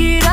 it